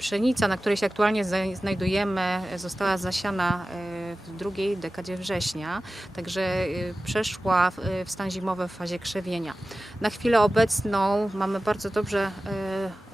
Pszenica, na której się aktualnie znajdujemy, została zasiana e, w drugiej dekadzie września, także e, przeszła w- e, w stan zimowy w fazie krzewienia. Na chwilę obecną mamy bardzo dobrze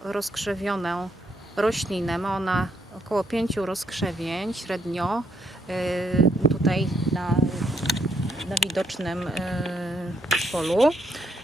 rozkrzewioną roślinę. Ma ona około pięciu rozkrzewień średnio. Tutaj na, na widocznym polu.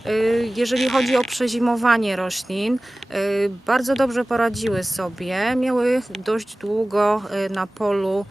Y, Jeżeli chodzi o przezimowanie roślin, y, bardzo dobrze poradziły sobie. Miały dość długo y, na polu,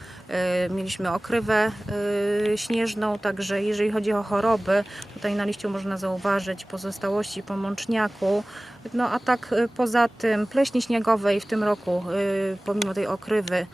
mieliśmy okrywę śnieżną, także jeżeli chodzi o choroby, tutaj na liściu można zauważyć pozostałości po mączniaku. No a tak poza tym pleśni śniegowej w tym roku, pomimo tej okrywy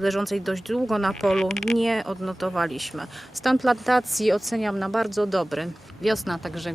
leżącej dość długo na polu, nie odnotowaliśmy. Stan plantacji oceniam na bardzo dobry. Wiosna, także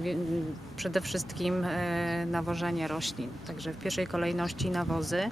przede wszystkim e, nawożenie roślin, także w pierwszej kolejności nawozy,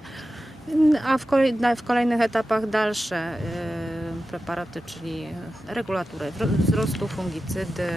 a w, kolejnych etapach dalsze e, preparaty, czyli regulatury wzrostu, fungicydy,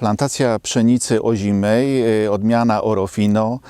Plantacja pszenicy ozimej, y, odmiana Orofino.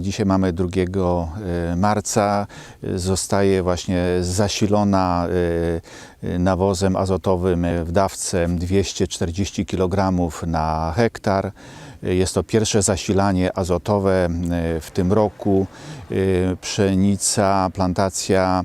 Dzisiaj mamy 2 y, marca. Zostaje właśnie zasilona nawozem azotowym w dawce 240 kg na hektar. Jest to pierwsze zasilanie azotowe y, w tym roku. Y, Pszenica, plantacja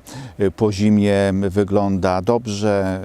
po zimie wygląda dobrze.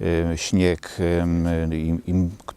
Y, śnieg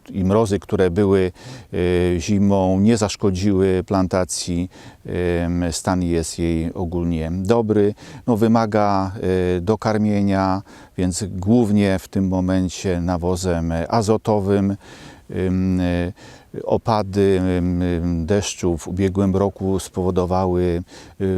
i, mrozy, które były y, zimą, nie zaszkodziły plantacji. Stan jest jej ogólnie dobry. No, wymaga y, dokarmienia, więc głównie w tym momencie nawozem azotowym. Opady deszczu w ubiegłym roku spowodowały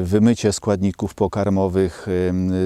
wymycie składników pokarmowych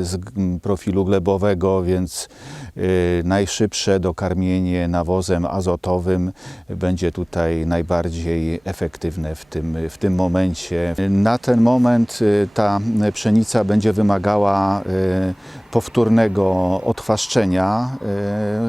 z profilu glebowego, więc y, najszybsze dokarmienie nawozem azotowym będzie tutaj najbardziej efektywne w tym, w tym momencie. Na ten moment y, ta pszenica będzie wymagała y, powtórnego odchwaszczenia.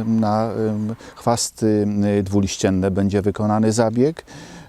Na chwasty dwuliścienne będzie wykonany zabieg.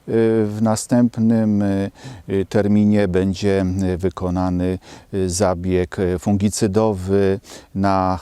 Y, W następnym y, y, terminie będzie wykonany zabieg fungicydowy na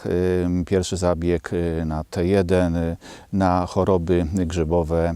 pierwszy zabieg na T1, y, na choroby grzybowe,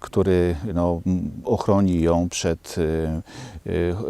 który no, ochroni ją przed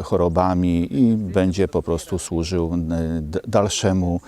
chorobami i będzie po prostu służył dalszemu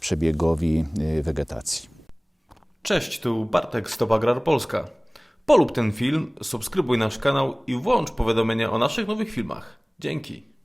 przebiegowi wegetacji. Cześć, tu Bartek Stop Agrar Polska. Polub ten film, subskrybuj nasz kanał i włącz powiadomienia o naszych nowych filmach. Dzięki.